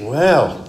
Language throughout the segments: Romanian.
Well,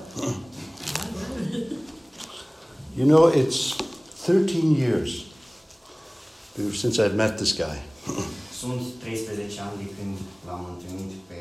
you know, it's 13 years since I've met this guy. Sunt 13 ani de când l-am întâlnit pe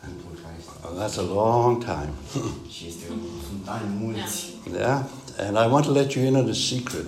tipul care este. And that's a long time. Și este, sunt ani mulți. Yeah? And I want to let you in on a secret.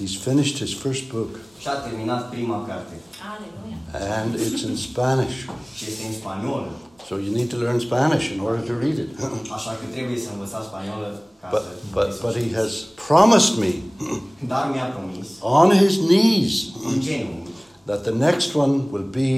He's finished his first book, Și a terminat prima carte. Aleluia. and it's in Spanish. Și este în spaniolă. So you need to learn Spanish in order to read it. Așa că trebuie să învățați spaniolă ca but, să but, but he has promised me Dar mi-a promis, on his knees în genunchi, that the next one will be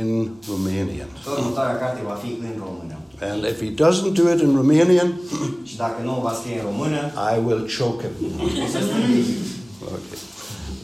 in Romanian. următoarea carte va fi în română. And if he doesn't do it in Romanian, dacă nu va scrie în română, I will choke him. O să strâng Okay.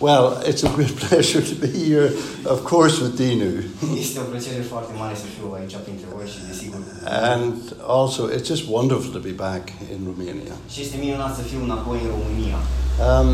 Well, it's a great pleasure to be here, of course, with Dinu. Este o plăcere foarte mare să fiu aici printre voi și desigur. And also, it's just wonderful to be back in Romania. Și este minunat să fiu înapoi în România. Um,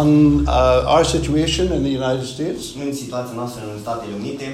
on uh, our situation in the United States, În situația noastră în Statele Unite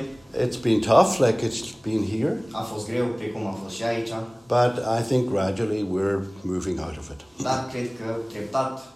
it's been tough, like it's been here, a fost greu, precum a fost și aici, but I think gradually we're moving out of it, dar cred că treptat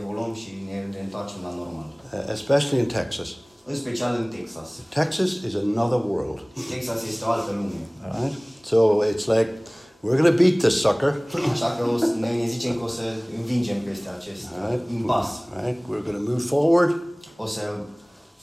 evoluăm și ne reîntoarcem la normal. uh, especially in Texas. În special în Texas. Texas is another world, Texas este o altă lume. right? So it's like we're going to beat this sucker, Așa că noi ne zicem că o să învingem peste acest right? impas. Right? We're going to move forward, O să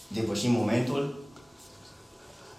depășim momentul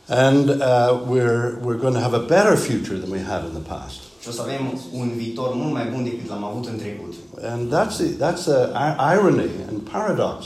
and uh, we're we're going to have a better future than we had in the past. Și o să avem un viitor mult mai bun decât l-am avut în trecut. And that's the that's the i- irony and paradox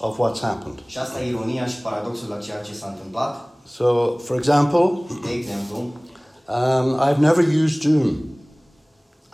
of what's happened. Și asta e ironia și paradoxul la ceea ce s-a întâmplat. So, for example, De exemplu, um, I've never used Zoom.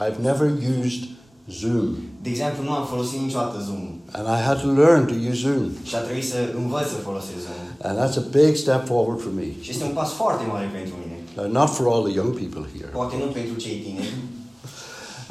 I've never used Zoom, de exemplu, nu am folosit niciodată Zoom and I had to learn to use Zoom, și a trebuit să învăț să folosesc Zoom. and that's a big step forward for me. Și este un pas foarte mare pentru mine. Now, not for all the young people here. Poate nu pentru cei tineri.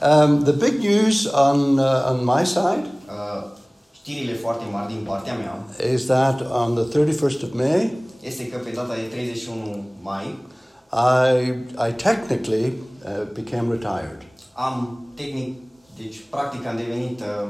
Um, the big news on uh, on my side Uh, știrile foarte mari din partea mea is that on the 31st of May, este că pe data de 31 mai I I technically uh, became retired. am tehnic, deci practic am devenit uh,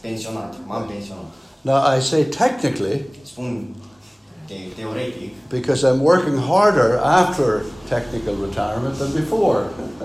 pensionat, m-am pensionat. Now, I say technically Spun te- teoretic, because I'm working harder after technical retirement than before.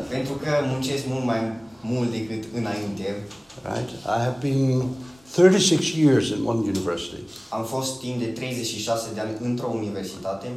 pentru că muncesc mult mai mult decât înainte. Right? I have been 36 years in one university. Am fost timp de 36 de ani într-o universitate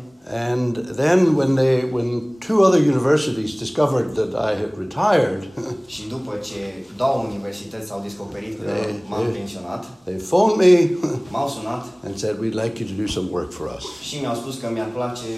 And then when they when two other universities discovered that I had retired, și după ce două universități au descoperit că Ei, m-am ei. pensionat, they phoned me m-au sunat and said we'd like you to do some work for us. și mi-au spus că mi-ar place,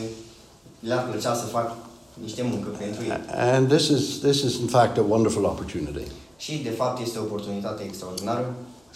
le-ar plăcea să fac niște muncă pentru ei. And this is this is in fact a wonderful opportunity. Și de fapt este o oportunitate extraordinară,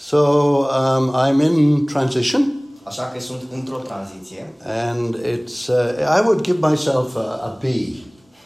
So um, I'm in transition, așa că sunt într-o tranziție and it's uh, I would give myself a, a B.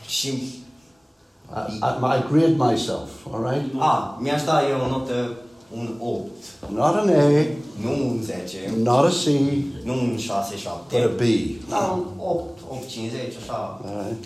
și I, I, I grade myself, all right? a, mi-aș da eu o notă un 8, Not an A, nu un 10, not a C, nu un 6-7, but a B. dar un 8, 8, 50, așa. All right.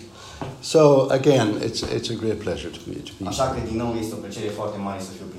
So again, it's it's a great pleasure to be to be. Așa că din nou este o plăcere foarte mare să fiu printre voi.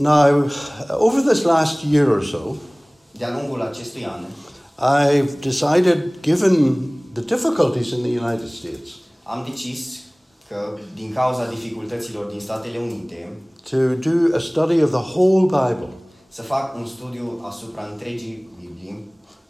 Now, over this last year or so, De-a lungul acestui an, I've decided, given the difficulties in the United States, am decis că din cauza dificultăților din Statele Unite to do a study of the whole Bible. să fac un studiu asupra întregii Biblii.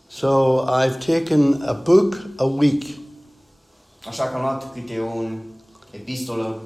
So I've taken a book a week, Așa că am luat câte un epistolă.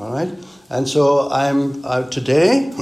All right? And so I'm uh, today.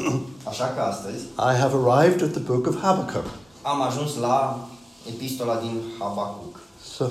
Așa că astăzi I have arrived at the book of Habakkuk. am ajuns la epistola din Habacuc, So,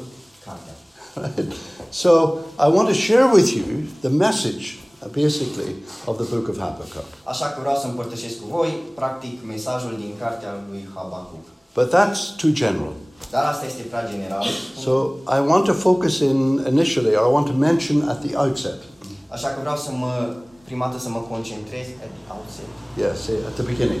cartea. right. So I want to share with you the message, uh, basically, of the book of Habakkuk. Așa că vreau să împărtășesc cu voi, practic, mesajul din cartea lui Habacuc. But that's too general. Dar asta este prea general. So I want to focus in initially, or I want to mention at the outset. Așa că vreau să mă, prima dată să mă concentrez at the outset, Yes, say at the beginning.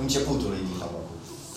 începutului din Habacuc.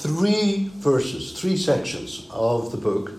Three verses, three sections of the book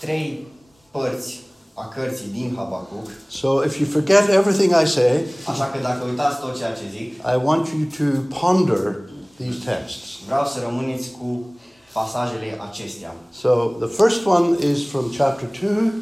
Trei părți a cărții din Habacuc. So if you forget everything I say, Așa că dacă uitați tot ceea ce zic, I want you to ponder these texts. vreau să rămâneți cu pasajele acestea. So the first one is from chapter 2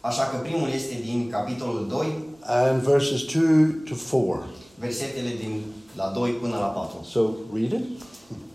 Așa că primul este din capitolul 2, and verses 2 to 4. versetele din la 2 până la 4. So read it.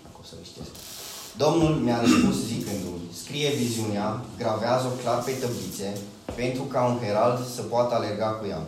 Dacă o să le citesc. Domnul mi-a răspuns zicându-mi, scrie viziunea, gravează-o clar pe tăblițe, pentru ca un herald să poată alerga cu ea.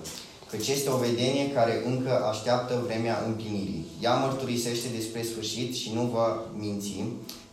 Căci este o vedenie care încă așteaptă vremea împlinirii. Ea mărturisește despre sfârșit și nu va minți.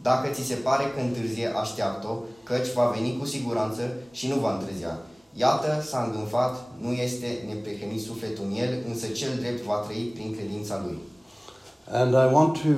Dacă ți se pare că întârzie, așteaptă-o, căci va veni cu siguranță și nu va întârzia. Iată, s-a îngânfat, nu este neprihănit sufletul în el, însă cel drept va trăi prin credința lui. And I want to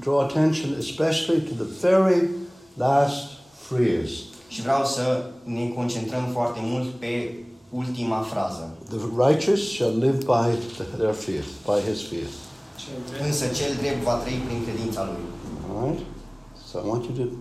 draw attention especially to the very last phrase. Și vreau să ne concentrăm foarte mult pe ultima frază. The righteous shall live by their faith, by his faith. Însă cel drept va trăi prin credința lui. All right? So I want you to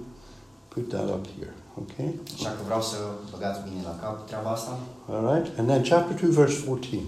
put that up here, okay? Așa că vreau să băgați bine la cap treaba asta. All right? And then chapter 2, verse 14.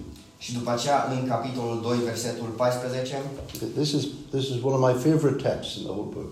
Și după aceea, în capitolul 2, versetul 14, This is, this is one of my favorite texts in the whole book.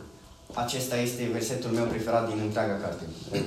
acesta este versetul meu preferat din întreaga carte. And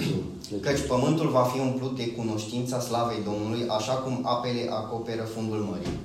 so, Căci pământul va fi umplut de cunoștința slavei Domnului, așa cum apele acoperă fundul mării.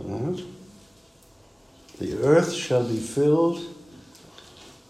all right? The earth shall be filled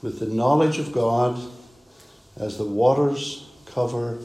with the knowledge of God as the waters cover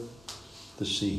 the sea.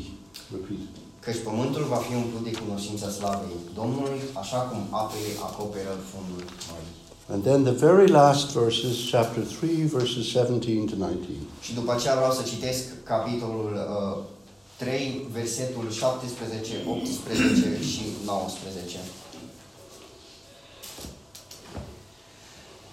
Repeat. Căci pământul va fi umplut de cunoștința slavei Domnului, așa cum apele acoperă fundul mării. And then the very last verses, chapter 3, verses 17 to 19. Și după aceea vreau să citesc capitolul uh, 3, versetul 17, 18 și 19.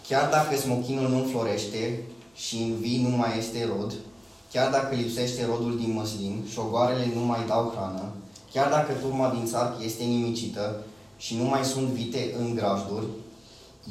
Chiar dacă smochinul nu înflorește și în vii nu mai este rod, chiar dacă lipsește rodul din măslin și șogoarele nu mai dau hrană, chiar dacă turma din țarc este nimicită și nu mai sunt vite în grajduri,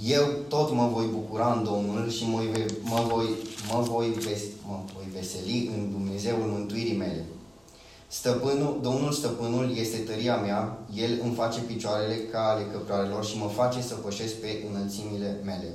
eu tot mă voi bucura în Domnul și mă voi, mă voi, mă voi, ves, mă voi veseli în Dumnezeul mântuirii mele. Stăpânul, Domnul stăpânul este tăria mea, El îmi face picioarele ca ale căprarelor și mă face să pășesc pe înălțimile mele.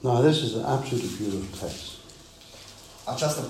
Now, this is an absolutely beautiful text. Această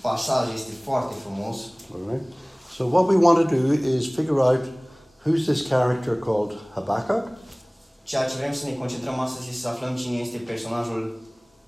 pasaj este foarte frumos All right? So, what we want to do is figure out who's this character called Habakkuk, Ceea ce vrem să ne concentrăm astăzi este să aflăm cine este personajul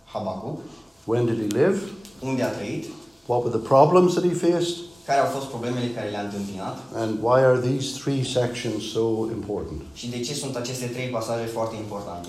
Habacuc, when did he live, unde a trăit, what were the problems that he faced, care au fost problemele care le-a întâmpinat and why are these three sections so important. și de ce sunt aceste trei pasaje foarte importante.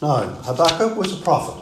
Now, Habakkuk was a prophet,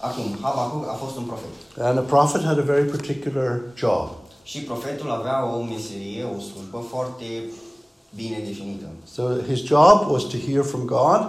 Acum, Habacuc a fost un profet. and a prophet had a very particular job. Și profetul avea o meserie, o slujbă foarte bine definită. So, his job was to hear from God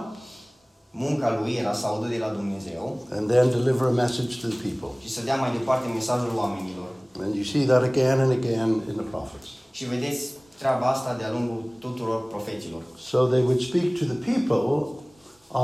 Munca lui era să audă de la Dumnezeu and then deliver a message to the people. și să dea mai departe mesajul oamenilor. And you see that again and again in the prophets. Și vedeți treaba asta de-a lungul tuturor profeților. So they would speak to the people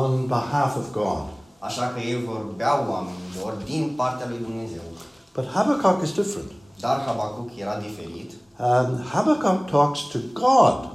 on behalf of God. Așa că ei vorbeau oamenilor din partea lui Dumnezeu. But Habakkuk is different. Dar Habacuc era diferit. And Habakkuk talks to God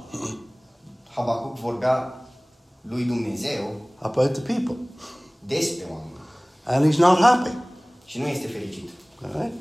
Habacuc vorbea lui Dumnezeu about the people. despre oameni. And he's not happy. Și nu este fericit. All right?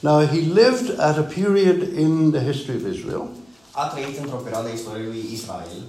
Now, he lived at a period in the history of Israel A trăit într-o perioadă istoriei lui Israel,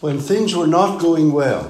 when things were not going well.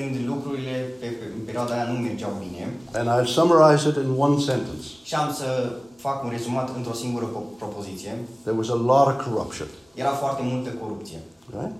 Când lucrurile pe, pe în perioada aia nu mergeau bine. And I'll summarize it in one sentence. Și am să fac un rezumat într-o singură po- propoziție. There was a lot of corruption. Era foarte multă corupție. Right?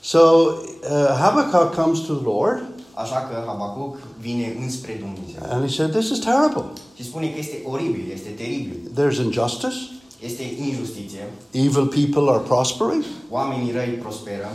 So uh, Habakkuk comes to the Lord Așa că Habacuc vine înspre Dumnezeu. and he said, This is terrible. Și spune că este oribil, este teribil. There's injustice. Este injustiție. Evil people are prospering. Oamenii răi prosperă.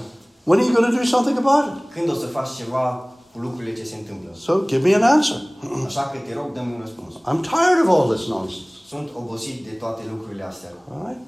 When are you going to do something about it? Când o să faci ceva cu lucrurile ce se întâmplă? So give me an answer. Așa că te rog, dă-mi un răspuns. I'm tired of all this nonsense. Sunt obosit de toate lucrurile astea. All right?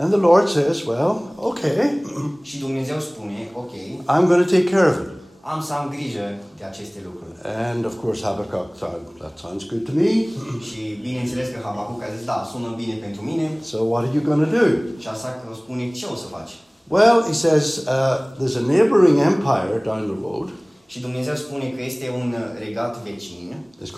And the Lord says, Well, okay, Și Dumnezeu spune, ok, I'm going to take care of it. am să am grijă de aceste lucruri. And of course, Habakkuk thought, that sounds good to me. Și bineînțeles că Habacuc a zis, da, sună bine pentru mine. So, what are you going to do? Și așa că o spune, ce o să faci? Well, he says uh, there's a neighboring empire down the road. Și Dumnezeu spune că este un regat vecin, It's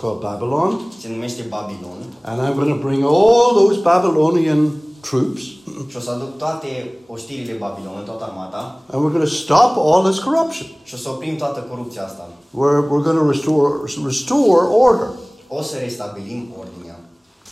called Babylon. se numește Babilon, And I'm going to bring all those Babylonian troops și o să aduc toate oștirile Babilon, toată armata, and we're going to stop all this corruption. și o să oprim toată corupția asta. We're, we're going to restore, restore order. O să restabilim ordinea.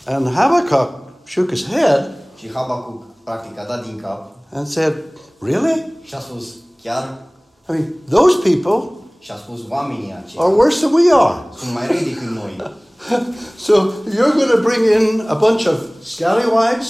And Habakkuk shook his head Și Habacuc practic a dat din cap and said, Really? și a spus, chiar? I mean, those people Și a spus, oamenii are worse than we are. sunt mai răi decât noi. So you're going to bring in a bunch of scallywags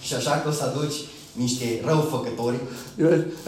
Și așa că o să aduci niște răufăcători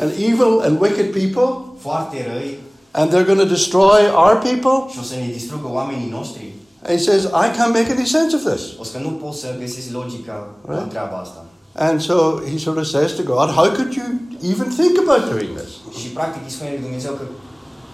and evil and wicked people, foarte răi and they're going to destroy our people. și o să ne distrugă oamenii noștri. And he says, I can't make any sense of this. O să nu poți să găsiți logica Right. treaba asta. And so he sort of says to God, How could you even think about doing this? Și practic îi spune lui Dumnezeu că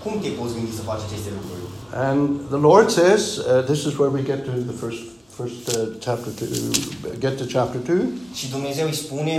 cum te poți gândi să faci aceste lucruri? And the Lord says, uh, This is where we get to the first, first uh, chapter two, get to chapter 2. Și Dumnezeu îi spune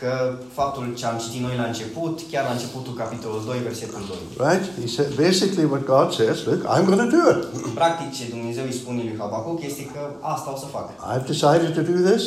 că faptul ce am citit noi la început, chiar la începutul capitolul 2, versetul 2. Right? He said, basically, what God says, Look, I'm going to do it. Practic ce Dumnezeu îi spune lui Habacuc este că asta o să fac. I've decided to do this.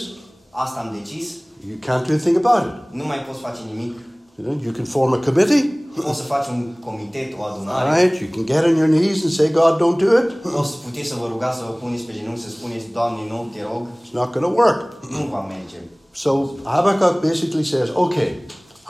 Asta am decis, You can't do a thing about it. nu mai poți face nimic. You know, you can form a committee, Poți să faci un comitet, o adunare. right? You can get on your knees and say, God, don't do it. O să puteți să vă rugați să vă puneți pe genunchi, să spuneți, Doamne, nu, te rog, It's not going to work. nu va merge. So Habakkuk basically says, okay,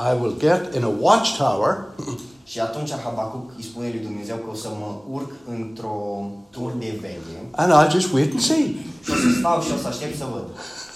I will get in a watchtower Și atunci Habacuc îi spune lui Dumnezeu că o să mă urc într-o tur de veghe and I'll just wait and see. și o să stau și o să aștept să văd.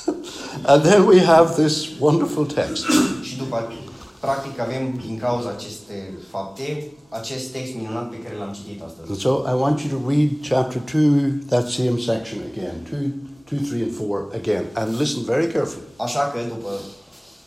And then we have this wonderful text. Și după, practic, avem din cauza aceste fapte, acest text minunat pe care l-am citit astăzi. And so I want you to read chapter 2, that same section again, 2, 2 3, and 4 again, and listen very carefully. Așa că, după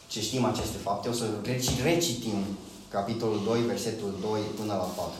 ce știm aceste fapte, o să reci- recitim capitolul 2, versetul 2 până la 4.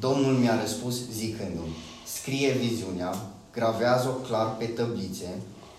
Domnul mi-a răspuns zicându-mi, scrie viziunea, gravează-o clar pe tăblițe,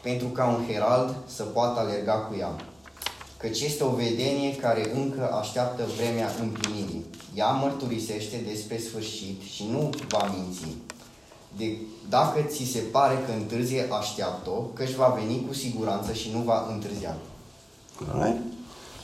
pentru ca un herald să poată alerga cu ea. Căci este o vedenie care încă așteaptă vremea împlinirii. Ea mărturisește despre sfârșit și nu va minți. De, dacă ți se pare că întârzie, așteaptă-o, căci va veni cu siguranță și nu va întârzia. All right?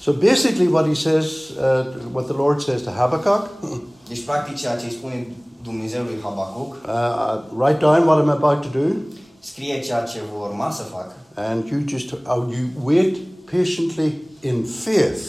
So basically, what he says, uh, what the Lord says to Habakkuk, Deci, practic, ceea ce îi spune Dumnezeu lui Habacuc, uh, write down what I'm about to do, scrie ceea ce vor urma să fac and you just uh, you wait patiently in faith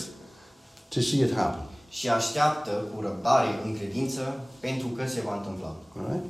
to see it happen. și așteaptă cu răbdare, în credință, pentru că se va întâmpla. All right?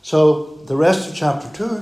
So the rest of chapter 2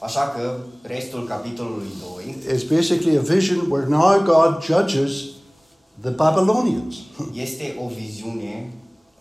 Așa că restul capitolului 2 is basically a vision where now God judges the Babylonians. este o viziune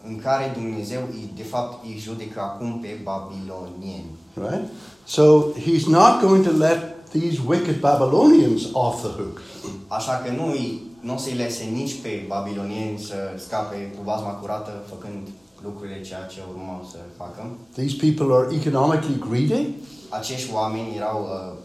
în care Dumnezeu îi, de fapt îi judecă acum pe babilonieni. Right? So he's not going to let these wicked Babylonians off the hook. Așa că nu, îi- nu lese nici pe babilonieni să scape cu bazma curată făcând lucrurile ceea ce urmau să facă. These people are economically greedy. Acești oameni erau uh,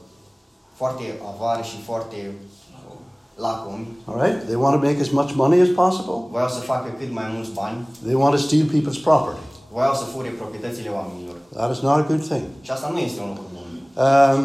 foarte avari și foarte uh, lacomi. All right? They want to make as much money as possible. Voiau să facă cât mai mulți bani. They want to steal people's property. Voiau să fure proprietățile oamenilor. That is not a good thing. Și asta nu este un lucru bun. Um,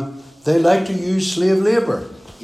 they like to use slave labor.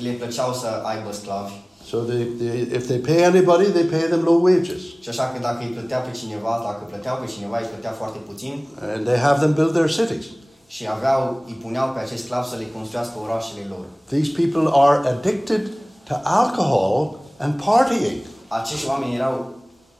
Le plăceau să aibă sclavi. So they, they, if they pay anybody, they pay them low wages. Și așa că dacă îi plătea pe cineva, dacă plăteau pe cineva, îi plătea foarte puțin And they have them build their cities. și aveau, îi puneau pe acești sclavi să le construiască orașele lor. These people are addicted to alcohol and partying. Acești oameni erau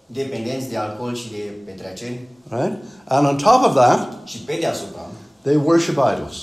dependenți de alcool și de petreceri Right? And on top of that, și pe deasupra they worship idols.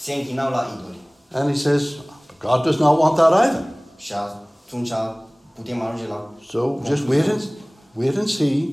se închinau la idoli. And he says, God does not want that either. Și atunci putem ajunge la So just wait and, wait and see,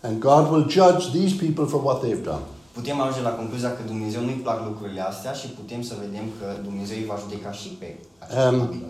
and God will judge these people for what they've done. Putem ajunge la concluzia că Dumnezeu nu-i plac lucrurile astea și putem să vedem că Dumnezeu îi va judeca și pe acești Um.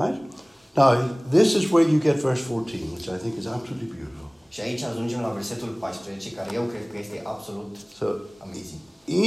Right? Now, this is where you get verse 14, which I think is absolutely beautiful. Și aici ajungem la versetul 14, care eu cred că este absolut So, amazing.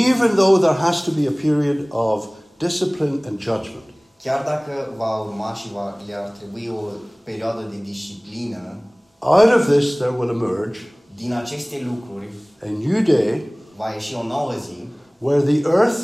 even though there has to be a period of discipline and judgment, Chiar dacă va urma și va, le ar trebui o perioadă de disciplină, out of this there will emerge din aceste lucruri a new day va ieși o nouă zi where the earth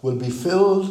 will be filled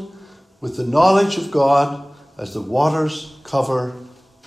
with the knowledge of God as the waters cover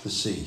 the sea.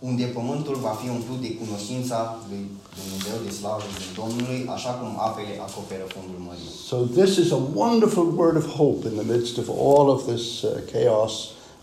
unde pământul va fi umplut de cunoștința lui Dumnezeu, de slavă lui Domnului, așa cum apele acoperă fundul mării. So this is a wonderful word of hope in the midst of all of this uh, chaos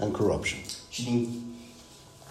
and corruption. Și din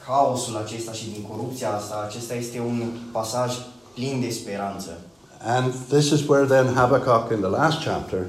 haosul acesta și din corupția asta, acesta este un pasaj plin de speranță. And this is where then Habakkuk in the last chapter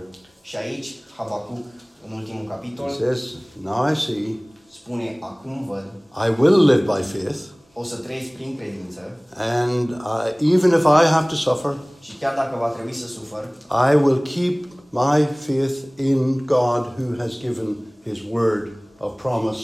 Și aici, Habacuc, în ultimul capitol, says, Now I see, spune, acum văd, I will live by faith, o să trăiesc prin credință and uh, even if I have to suffer, și chiar dacă va trebui să sufăr, I will keep my faith in God who has given his word of promise,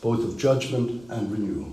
both of judgment and renewal.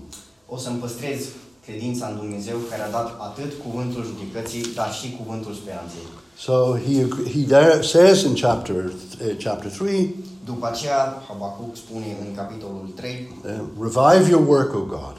o să-mi păstrez credința în Dumnezeu care a dat atât cuvântul judecății, dar și cuvântul speranței. So he, he there says in chapter, uh, chapter 3, După aceea, Habacuc spune în capitolul 3, uh, Revive your work, O God.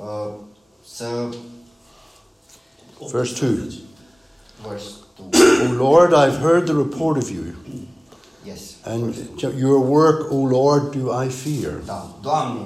uh, să Verse 2. verse 2. O Lord, I've heard the report of you, Yes. and your work, O Lord, do I fear. Da. Doamne,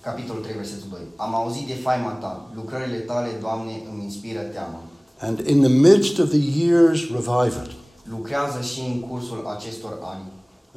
capitolul 3, versetul 2. Am auzit de faima Ta, lucrările Tale, Doamne, îmi inspiră teamă. And in the midst of the years, revive it. Lucrează și în cursul acestor ani.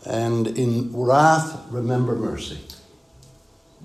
And in wrath, remember mercy.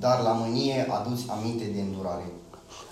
Dar la mânie aduți aminte de îndurare.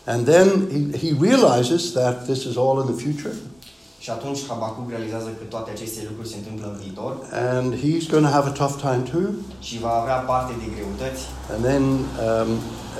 And then he, he realizes that this is all in the future, Și atunci Habacuc realizează că toate aceste lucruri se întâmplă în viitor and he's going to have a tough time too. și va avea parte de greutăți. And then um,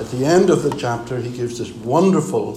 at the end of the chapter, he gives this wonderful,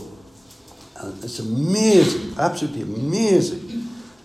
and it's amazing, absolutely amazing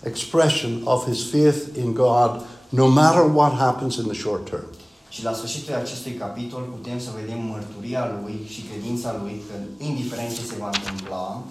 expression of his faith in God, no matter what happens in the short term. Și la sfârșitul acestui capitol putem să vedem mărturia lui și credința lui că, indiferent ce se va întâmpla,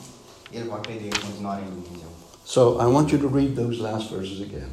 el va crede în continuare în Dumnezeu. So I want you to read those last verses again.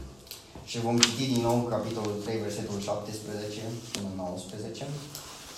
Și vom citi din nou capitolul 3, versetul 17 până 19.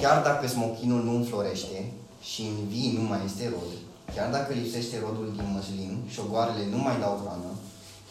Chiar dacă smochinul nu înflorește și în vii nu mai este rod, chiar dacă lipsește rodul din măslin și ogoarele nu mai dau hrană,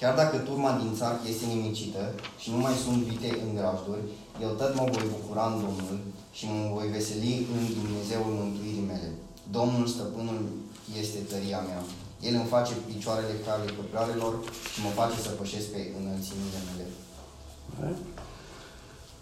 chiar dacă turma din țarc este nimicită și nu mai sunt vite în grajduri, eu tot mă voi bucura în Domnul și mă voi veseli în Dumnezeul mântuirii mele. Domnul stăpânul este tăria mea. El îmi face picioarele ca ale căprarelor și mă face să pășesc pe înălțimile mele. Right?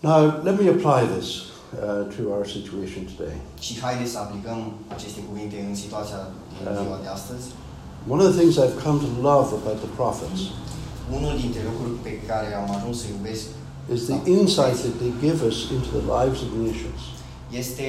Now let me apply this uh, to our situation today. Și haideți să aplicăm aceste cuvinte în situația din Um, ziua de astăzi. One of the things I've come to love about the prophets Unul dintre lucruri pe care am ajuns să iubesc is the insight that they give us into the lives of nations. este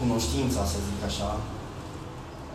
cunoștința, să zic așa,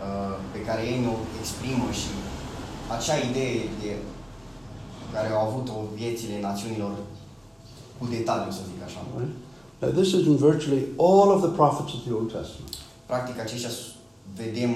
uh, pe care ei ne-o exprimă și acea idee de care au avut-o viețile națiunilor cu detaliu, să zic așa. Right? Now this is in virtually all of the prophets of the Old Testament. Practic, aceștia s- vedem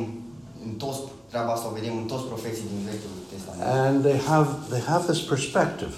în toți, treaba asta o vedem în toți profeții din Vechiul Testament. And they have they have this perspective.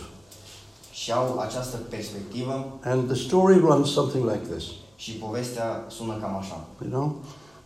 Și au această perspectivă And the story runs something like this. și povestea sună cam așa. You know?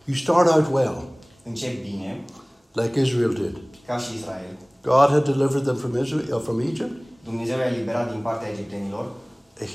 You start out well, Încep bine, like Israel did. ca și Israel. God had delivered them from Israel uh, from Egypt. Dumnezeu i-a eliberat din partea egiptenilor,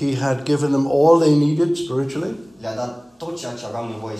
He had given them all they needed spiritually, le-a dat tot ceea ce aveau nevoie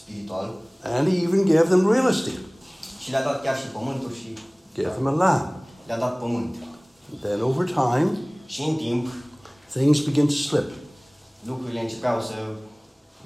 spiritual and he even gave them real estate. și le-a dat chiar și pământuri și Gave them a land. le-a dat pământ. Then over time, Și în timp, things begin to slip, lucrurile începeau să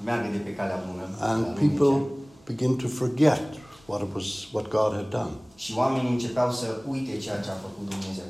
meargă de pe calea bună. and la people lumice. begin to forget what it was what God had done. Și oamenii începeau să uite ceea ce a făcut Dumnezeu.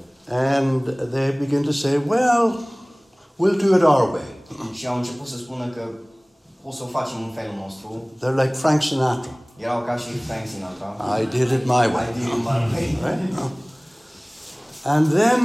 And they begin to say, well, we'll do it our way. Și au început să spună că o să o facem în felul nostru. They're like Frank Sinatra. Erau ca și Frank Sinatra. I did it my I way. did it my way. Right? And then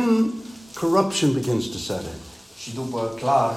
corruption begins to set in. Și după clar,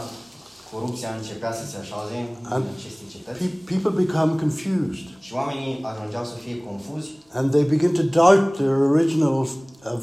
corupția începea să se așaze în And aceste cetăți Pe- people become confused și oamenii ajungeau să fie confuzi and they begin to doubt their original uh,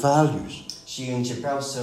values. și începeau să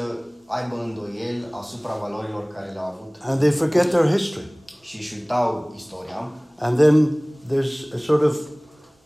aibă îndoieli asupra valorilor care le-au avut And they forget their history. Și își uitau istoria And then there's a sort of,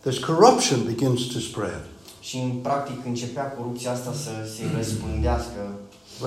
this corruption begins to spread. și în practic începea corupția asta să se răspândească.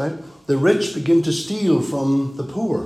Right? The rich begin to steal from the poor.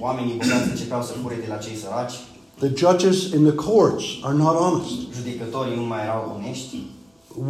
Oamenii bogați începeau să fure de la cei săraci, The judges in the courts are not honest. judecătorii nu mai erau onești,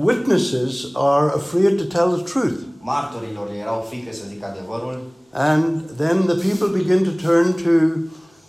Witnesses are afraid to tell the truth. martorilor le erau frică să zică adevărul And then the people begin to turn to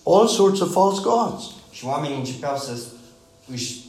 all sorts of false gods. și oamenii începeau să își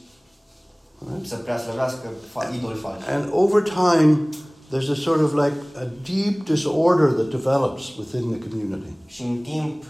Right? să preaslăvească fa- idoli falși. And over time, there's a sort of like a deep disorder that develops within the community. Și în timp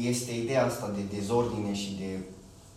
este ideea asta de dezordine și de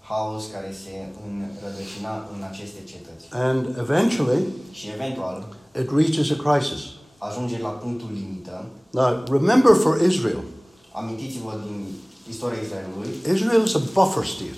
haos care se înrădăcina în aceste cetăți. And eventually, Și eventual it reaches a crisis. ajunge la punctul limită. Now, remember for Israel, Amintiți-vă din istoria Israelului. Israel is a buffer state.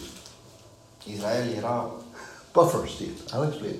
Israel era Buffer state. I'll explain.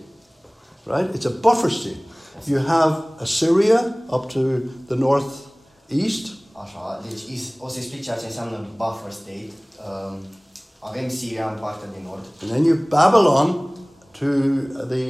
Right? It's a buffer state. You have Assyria up to the northeast, așa, deci is- o să explic ceea ce înseamnă buffer state. Um, avem Siria în partea de nord, and then you have Babylon to the,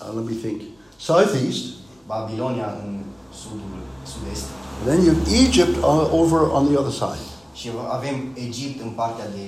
uh, let me think, southeast, Babilonia în sudul, sud-est and then you have Egypt uh, over on the other side. Și avem Egipt în partea de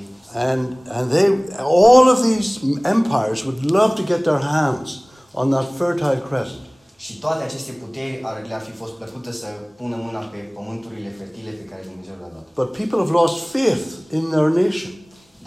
And, and they, all of these empires would love to get their hands on that fertile crescent. Și toate aceste puteri ar, le-ar fi fost plăcută să pună mâna pe pământurile fertile pe care Dumnezeu le-a dat. But people have lost faith in their nation.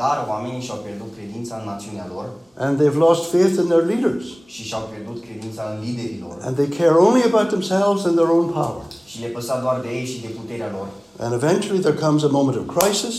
Dar oamenii și-au pierdut credința în națiunea lor And they've lost faith in their leaders. și și-au pierdut credința în liderii lor. And they care only about themselves and their own power. Și le păsa doar de ei și de puterea lor. And eventually there comes a moment of crisis,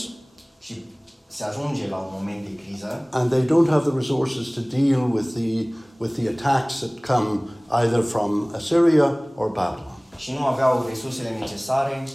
Și se ajunge la un moment de criză and they don't have the resources to deal with the, with the attacks that come either from Assyria or Babylon. și nu aveau resursele necesare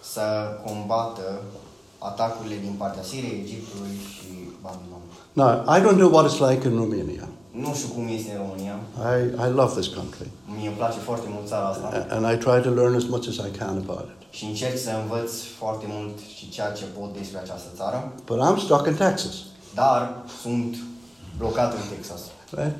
să combată atacurile din partea Siriei, Egiptului și Babilon. Now, I don't know what it's like in Romania. Nu știu cum este în România. I, I love this country, Mie îmi place foarte mult țara asta a- and I try to learn as much as I can about it. și încerc să învăț foarte mult și ceea ce pot despre această țară, But I'm stuck in Texas, dar sunt blocat în Texas. right?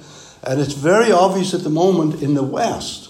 And it's very obvious at the moment in the West.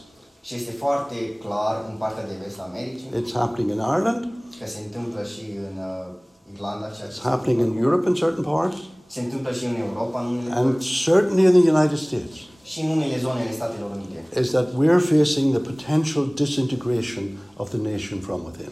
Și este foarte clar în partea de vest a Americii It's happening in Ireland, că se întâmplă și în uh, Irlanda, ceea ce it's se happening in întâmplă. Europe in certain parts, Se întâmplă și în Europa, în unele and părți, certainly in the United States. și în unele zone ale Statelor Unite. Is that we're facing the potential disintegration of the nation from within.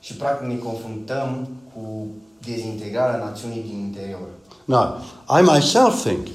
Și practic ne confruntăm cu dezintegrarea națiunii din interior. Now, I myself think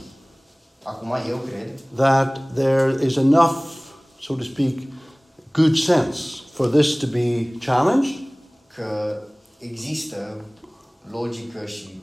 Acum eu cred that there is enough, so to speak, good sense for this to be challenged, că există logică și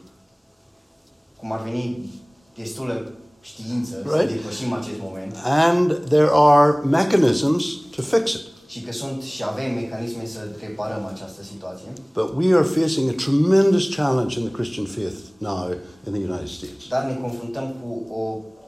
cum ar veni destulă știință să Right. depășim acest moment and there are mechanisms to fix it. și că sunt și avem mecanisme să reparăm această situație. But we are facing a tremendous challenge in the Christian faith now in the United States. Dar ne confruntăm cu o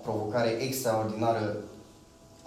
provocare extraordinară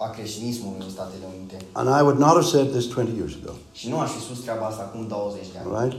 a creștinismului în Statele Unite. And I would not have said this 20 years ago, Și nu aș fi spus treaba asta acum 20 de ani. right?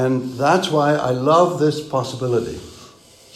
And that's why I love this possibility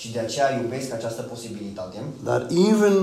Și de aceea iubesc această posibilitate that even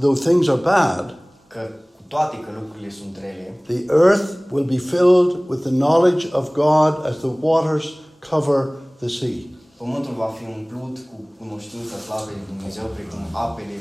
though things are bad, că cu toate că lucrurile sunt rele, the earth will be filled with the knowledge of God as the waters cover the sea. Pământul va fi umplut cu cunoștința slavei lui Dumnezeu, precum apele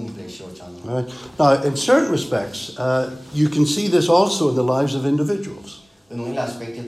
umple și oceanul. Right? Now, in certain respects, uh, you can see this also in the lives of individuals. În unele aspecte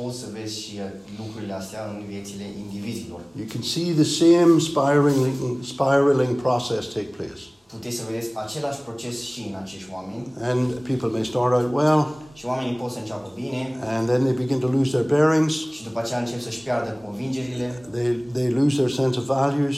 poți să vezi și uh, lucrurile astea în viețile indivizilor. You can see the same spiraling, spiraling process take place. Puteți să vedeți același proces și în acești oameni. And people may start out well, și oamenii pot să înceapă bine. and then they begin to lose their bearings, și după aceea încep să-și piardă convingerile, they, they lose their sense of values,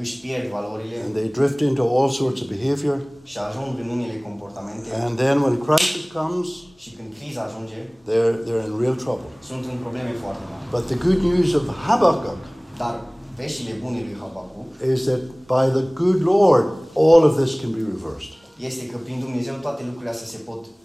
își pierd valorile and they drift into all sorts of behavior. și ajung în unele comportamente And then when crisis comes, și când criza ajunge, they're, they're in real trouble. sunt în probleme foarte mari. But the good news of Habakkuk Dar veștile bune lui Habacuc is that by the good Lord, all of this can be reversed. este că prin Dumnezeu toate lucrurile astea se pot reversa.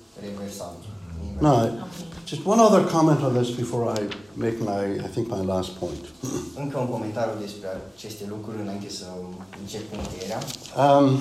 Now, just one other comment on this before I make my, I think, my last point. Încă un comentariu despre aceste lucruri înainte să încep cu încheierea. Um,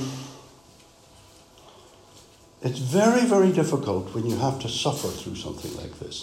it's very, very difficult when you have to suffer through something like this.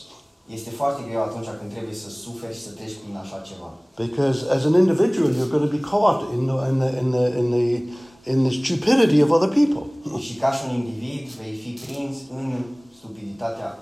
Este foarte greu atunci când trebuie să suferi și să treci prin așa ceva. Because as an individual, you're going to be caught in the, in the, in the, in the, in the stupidity of other people. Și ca și un individ vei fi prins în stupiditatea.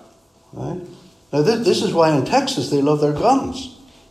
Right? Now, this, this is why in Texas they love their guns.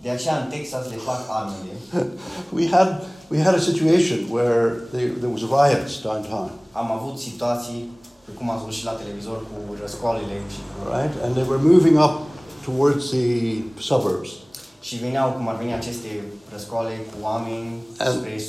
De aceea în Texas le fac armele. We had, we had a situation where they, there was riots downtown, Am avut situații, cum ați văzut și la televizor, cu răscoalele și cu... right? And they were moving up towards the suburbs. Și veneau, cum ar veni aceste răscoale cu oameni And- spre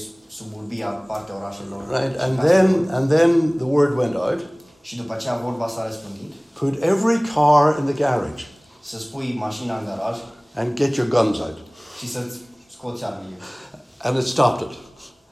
suburbia, partea orașelor. Right? Și And ca- then, and then the word went out Și după aceea vorba s-a răspândit. put every car in the garage Să spui mașina în garaj and get your guns out. și să-ți scoți armele. And it stopped it.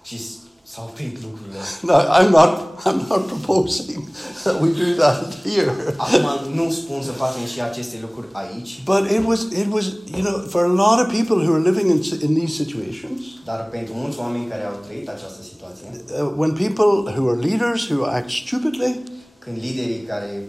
Și s- s-au oprit lucrurile. Now, I'm not, I'm not proposing that we do that here. Acum nu spun să facem și aceste lucruri aici, But it was, it was, you know, for a lot of people who are living in, in these situations, dar pentru mulți oameni care au trăit această situație, uh, when people who are leaders who act stupidly, când liderii care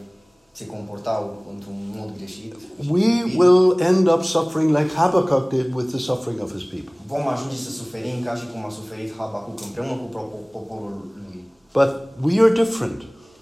se comportau într-un mod greșit, we will end up suffering like Habakkuk did with the suffering of his people. vom ajunge să suferim ca și cum a suferit Habacuc împreună cu poporul lui. But we are different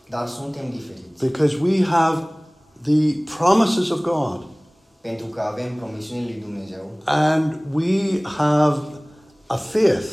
Dar suntem diferiți. because we have the promises of God Pentru că avem promisiunile lui Dumnezeu and we have a faith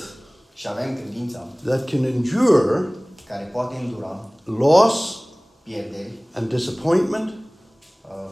și avem credința that can endure care poate îndura loss pierderi, and disappointment uh,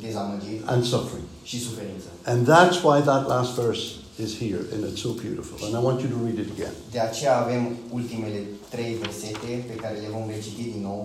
dezamăgiri and suffering. și suferință. And that's why that last verse is here and it's so beautiful. And I want you to read it again. De aceea avem ultimele trei versete pe care le vom reciti din nou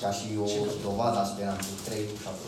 ca și o dovadă a speranței. 3 cu 7.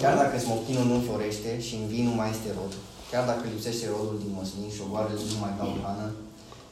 Chiar dacă smochinul nu înflorește și în vin nu mai este rod, chiar dacă lipsește rodul din măslin și ogoarele nu mai dau hrană,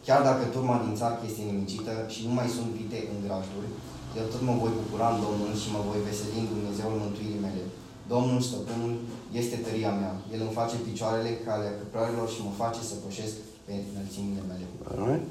chiar dacă turma din țarcă este nimicită și nu mai sunt vite în grajduri, eu tot mă voi bucura în Domnul și mă voi veseli în Dumnezeul mântuirii mele. Domnul, stăpânul, este tăria mea. El îmi face picioarele calea căprărilor și mă face să pășesc pe înălțimile mele. All right?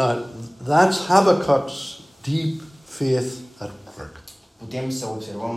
Now, that's Habakkuk's deep faith at work. Putem să observăm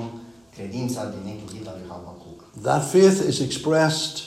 credința de neclintit a lui Habacuc. That faith is expressed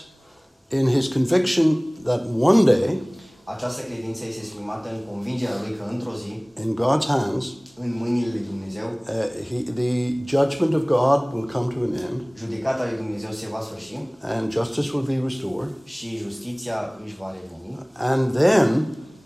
in his conviction that one day, Această credință este exprimată în convingerea lui că într-o zi, in God's hands, în mâinile lui Dumnezeu, uh, he, the judgment of God will come to an end judecata lui Dumnezeu se va sfârși and justice will be restored. și justiția își va reveni. And then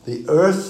the earth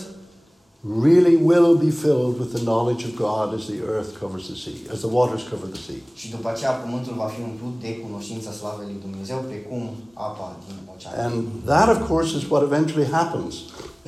really will be filled with the knowledge of God as the earth covers the sea, as the waters cover the sea. Și după aceea pământul va fi umplut de cunoștința slavei lui Dumnezeu, precum apa din ocean. And that, of course, is what eventually happens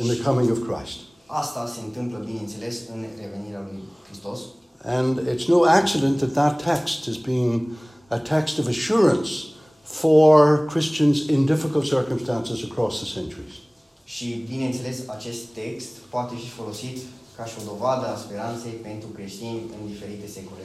in the coming of Christ. Asta se întâmplă, bineînțeles, în revenirea lui Hristos. And it's no accident that that text is being a text of assurance for Christians in difficult circumstances across the centuries. Și, bineînțeles, acest text poate fi folosit ca și o dovadă a speranței pentru creștini în diferite secole.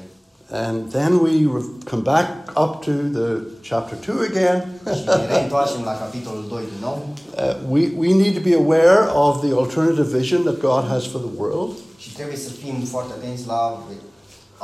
And then we re- come back up to the chapter 2 again. Și ne reîntoarcem la capitolul 2 din nou Uh, we, we need to be aware of the alternative vision that God has for the world.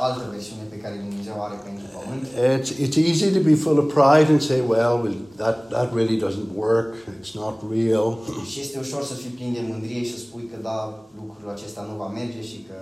Altă versiune pe care Dumnezeu are pentru pământ. It's, it's easy to be full of pride and say, well, well that, that really doesn't work, it's not real. Și este ușor să fii plin de mândrie și să spui că da, lucrul acesta nu va merge și că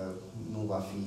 nu va fi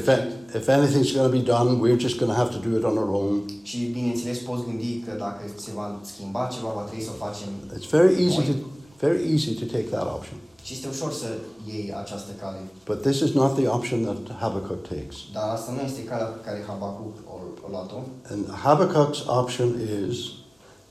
If, if anything's going to be done, we're just going to have to do it on our own. Și bineînțeles poți gândi că dacă se va schimba ceva, va trebui să o facem. It's very easy to, very easy to take that option. Și este ușor să iei această cale. But this is not the option that Habakkuk takes. Dar asta nu este calea pe care Habacuc o, o luat-o. And Habakkuk's option is,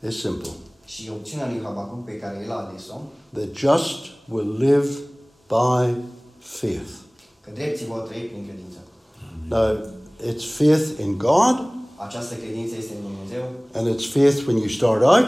is simple. Și opțiunea lui Habacuc pe care el a ales-o, the just will live by faith. că drepții vor trăi prin credință. Now, it's faith in God, Această credință este în Dumnezeu and it's faith when you start out,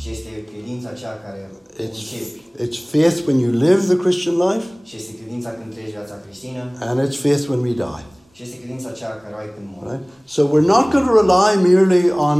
și este credința aceea care it's, începi. it's faith when you live the Christian life, Și este credința când trăiești viața creștină and it's faith when we die. și este credința aceea care o ai când mori. Right? So we're not going to rely merely on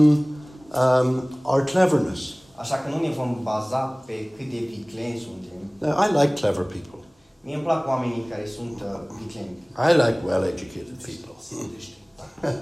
um, our cleverness. Așa că nu ne vom baza pe cât de vicleni suntem. Now, I like clever people. Mie îmi plac oamenii care sunt uh, vicleni. I like well-educated people.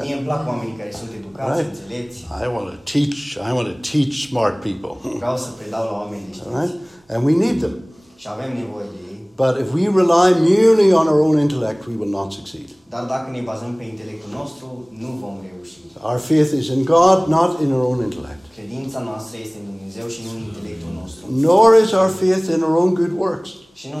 Mie îmi plac oamenii care sunt educați, Right. înțelepți. I want to teach. I want to teach smart people. Vreau să predau la oameni de All right? And we need them. Și avem nevoie de ei. But if we rely merely on our own intellect, we will not succeed. Dar dacă ne bazăm pe intelectul nostru, nu vom reuși. Our faith is in God, not in our own intellect. Credința noastră este în Dumnezeu și nu în intelectul nostru. Nor is our faith in our own good works. Și nu,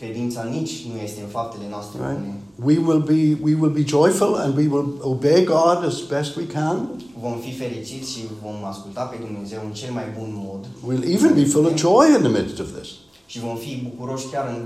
credința nici nu este în faptele noastre Right? bune. We will be we will be joyful and we will obey God as best we can. Vom fi fericiți și vom asculta pe Dumnezeu în cel mai bun mod. We'll even be full of joy in the midst of this. Și vom fi bucuroși chiar în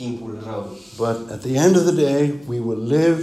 timpul rău. But at the end of the day, we will live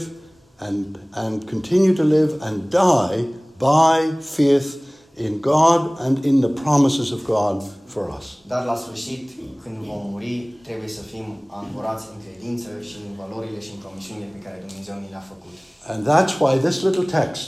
and and continue to live and die by faith in God and in the promises of God for us. Dar la sfârșit, când vom muri, trebuie să fim ancorați în credință și în valorile și în promisiunile pe care Dumnezeu ni le-a făcut. And that's why this little text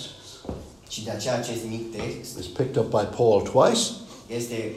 Și de aceea acest mic text is picked up by Paul twice este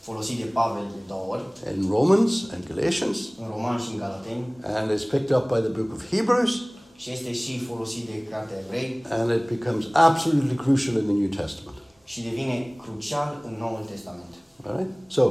folosit de Pavel de două ori, in Romans and Galatians, în Roman și în Galateni, and is picked up by the book of Hebrews, și este și folosit de Cartea Evrei and it becomes absolutely crucial in the New Testament. Și devine crucial în Noul Testament. All right? So,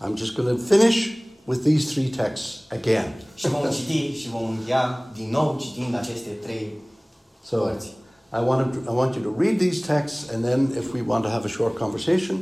I'm just going to finish with these three texts again. Și vom citi și vom încheia din nou citind aceste trei So, părți. I want, to, I want you to read these texts, and then if we want to have a short conversation,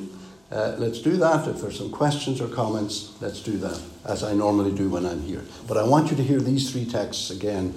uh, let's do that. If there's some questions or comments, let's do that, as I normally do when I'm here. But I want you to hear these three texts again,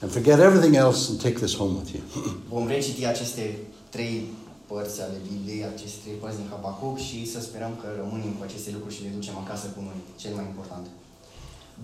and forget everything else and take this home with you. Vom reciti aceste trei părți ale Bibliei, aceste trei părți din Habacuc și să sperăm că rămânem cu aceste lucruri și le ducem acasă cu noi, cel mai important.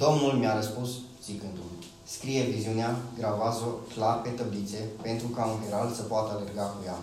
Domnul mi-a răspuns zicându-mi, scrie viziunea, gravați-o clar pe tăblițe, pentru ca un herald să poată alerga cu ea.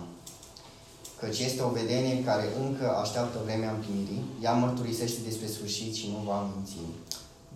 Căci este o vedenie care încă așteaptă vremea împlinirii, ea mărturisește despre sfârșit și nu va minți.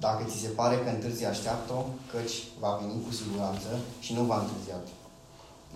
Dacă ți se pare că întârzi, așteaptă-o, căci va veni cu siguranță și nu va întârzia.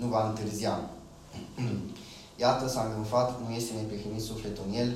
Nu va întârzia. Iată, s-a îngânfat, nu este neprihănit sufletul în el,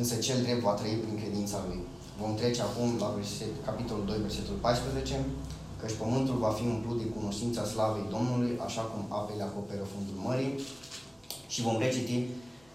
însă cel drept va trăi prin credința lui. Vom trece acum la verset, capitolul 2, versetul 14, căci pământul va fi umplut de cunoștința slavei Domnului, așa cum apele acoperă fundul mării. Și vom reciti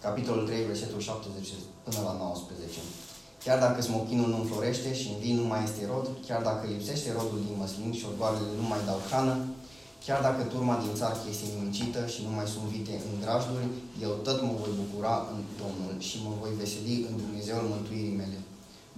capitolul 3, versetul 70 până la 19. Chiar dacă smochinul nu înflorește și în vin nu mai este rod, chiar dacă lipsește rodul din măslin și orgoarele nu mai dau hrană, chiar dacă turma din țarcă este nimicită și nu mai sunt vite în grajduri, eu tot mă voi bucura în Domnul și mă voi veseli în Dumnezeul mântuirii mele.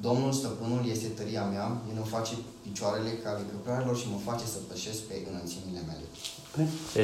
Domnul stăpânul este tăria mea, El îmi face picioarele ca ale căprarelor și mă face să pășesc pe înălțimile mele.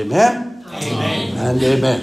Amen? Amen. And amen.